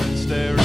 I've staring.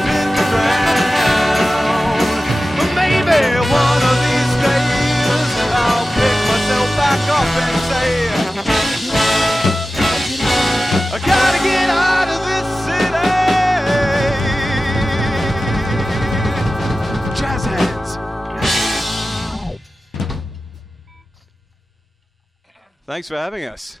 Thanks for having us.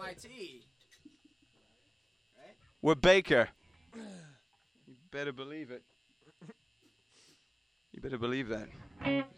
MIT. Right? We're Baker. You better believe it. You better believe that. I'm not,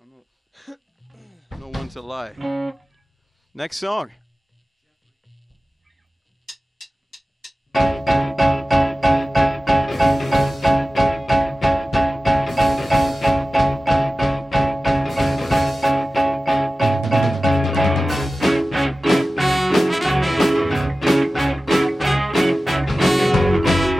I'm not, I'm not one to lie. Next song.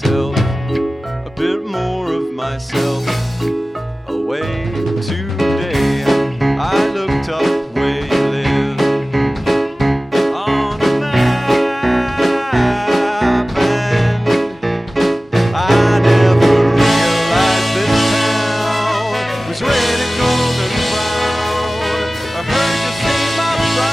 myself, a bit more of myself.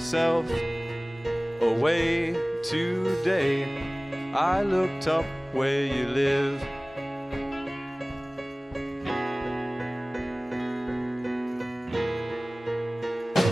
myself away today. I looked up where you live.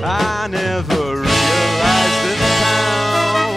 I never realized this town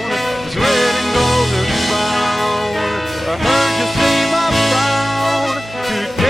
was red and golden brown. I heard you say my frown.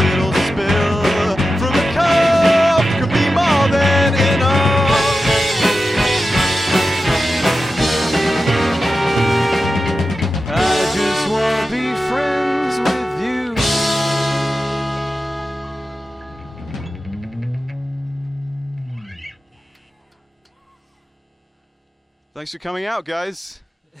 Thanks for coming out, guys.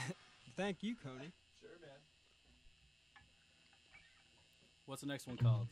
Thank you, Cody. Sure, man. What's the next one called?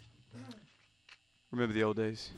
Remember the old days.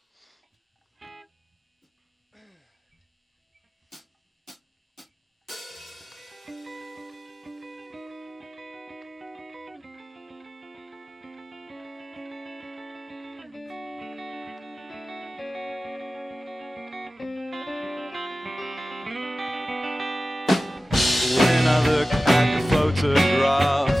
look at the photograph,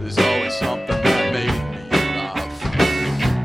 there's always something that made me laugh.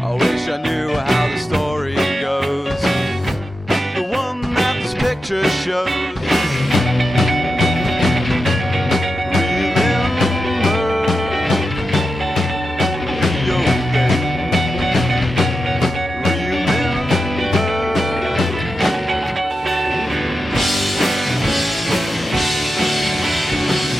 I wish I knew how the story goes, the one that this picture shows.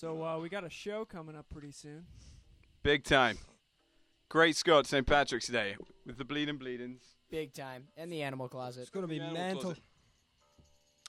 So uh, we got a show coming up pretty soon. Big time. Great Scott St. Patrick's Day with the Bleeding Bleedings. Big time. And the animal closet. It's gonna be Yeah, mental. close.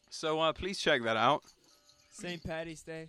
So uh, please check that out. St. Patty's Day,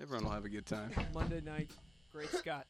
Everyone will have a good time. Monday night. Great Scott.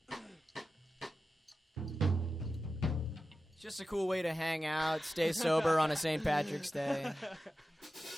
Just a cool way to hang out, stay sober on a St. Patrick's Day.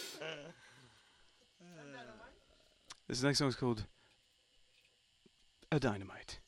This next song is called A Dynamite.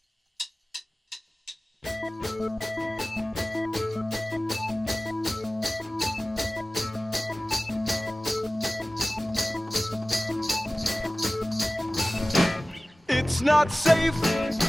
It's not safe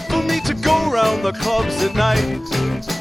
for me to go round the clubs at night.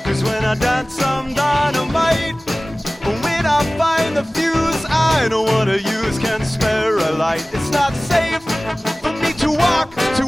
Cause when I dance, I'm dynamite. I find the fuse I don't wanna use, can spare a light. It's not safe for me to walk to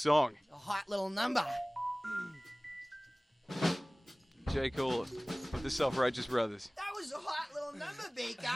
song. A hot little number. Jake Hall of the Self Righteous Brothers. That was a hot little number, Baker.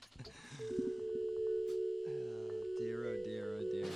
Oh, dear, oh dear, oh dear.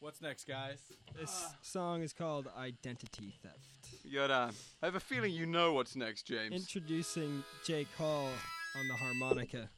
What's next, guys? This song is called Identity Theft. You got, uh, I have a feeling you know what's next, James. Introducing Jake Hall on the harmonica.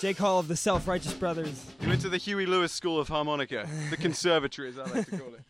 Jake Hall of the Self Righteous Brothers. you went to the Huey Lewis School of Harmonica, the conservatory, as I like to call it.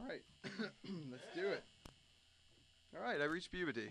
All right, let's do it. All right, I reached puberty.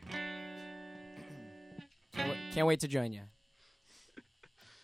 Can't, wait, can't wait to join you.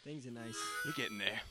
Things are nice. You're getting there.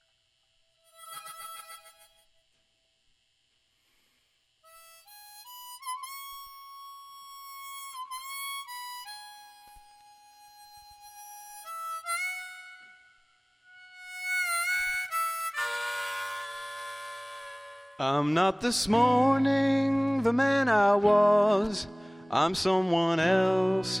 I'm not this morning the man I was. I'm someone else.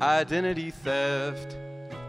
Identity theft.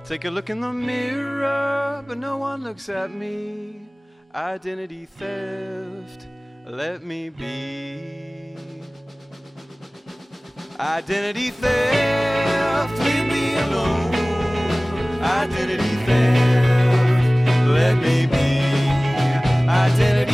Take a look in the mirror, but no one looks at me. Identity theft. Let me be. Identity theft. Leave me alone. Identity theft. Let me be. Someone's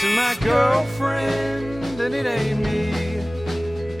kissing my girlfriend, and it ain't me.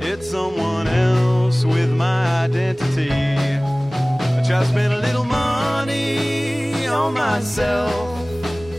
It's someone else with my identity. I try to spend a little money on myself,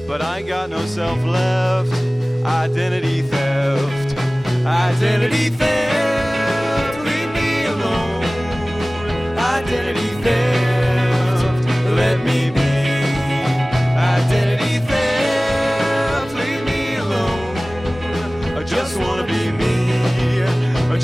but I ain't got no self left. Identity theft. Identity theft.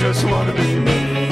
Just wanna be me.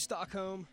Stockholm.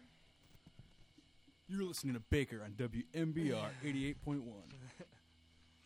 You're listening to Baker on WMBR 88.1.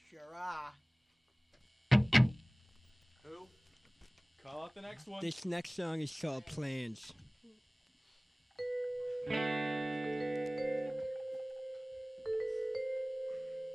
Sure are. Who? Call out the next one. This next song is called Plans.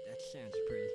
That sounds pretty.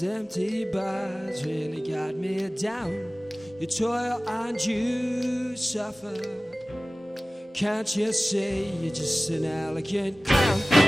This empty bars really got me down. You toil and you suffer. Can't you see you're just an elegant clown?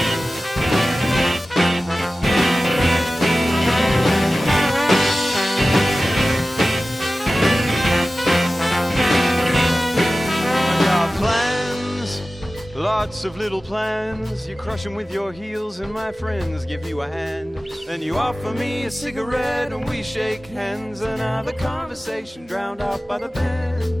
You crush crush 'em with your heels, and my friends give you a hand. Then you offer me a cigarette, and we shake hands. And now the conversation drowned out by the band.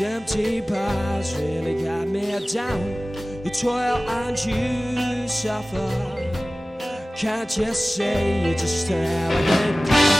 Empty bars really got me down. You toil and you suffer. Can't you say you're just an elegant clown?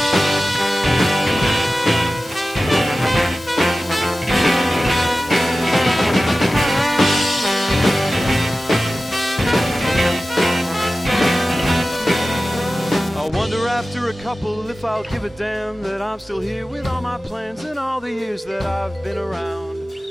I wonder after a couple if I'll give a damn that I'm still here with all my plans and all the years that I've been around.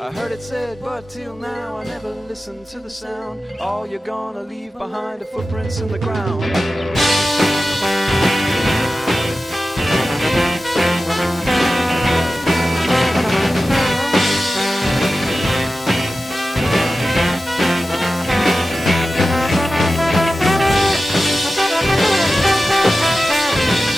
I heard it said, but till now I never listened to the sound. All you're gonna leave behind are footprints in the ground.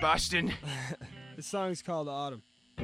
Boston. the song's called Autumn. I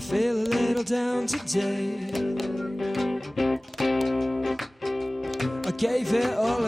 feel a little down today. I gave it all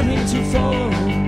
starting to fall.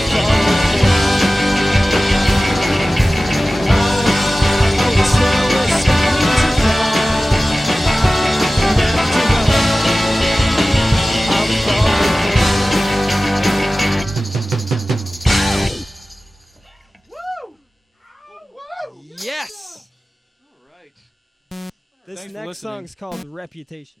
Song's called Reputation.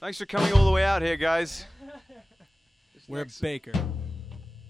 Thanks for coming all the way out here, guys. This We're next, Baker.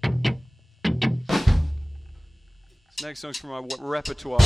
this next song's from our w- repertoire.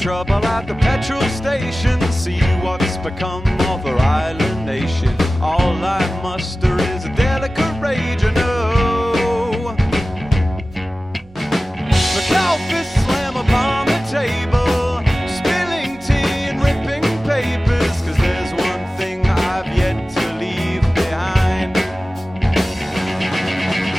Trouble at the petrol station. See what's become of our island nation. All I muster is a delicate rage,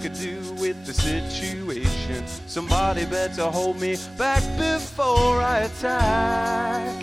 could do with the situation. Somebody better hold me back before I attack.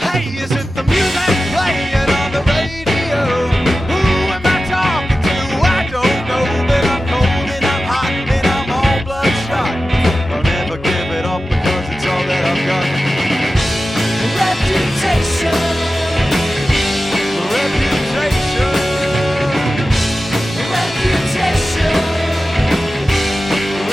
Hey, is it the music playing on the radio?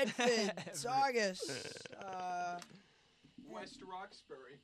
Redford, Saugus, uh, West Roxbury,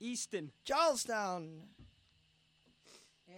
Easton, Charlestown,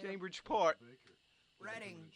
Cambridgeport, Reading.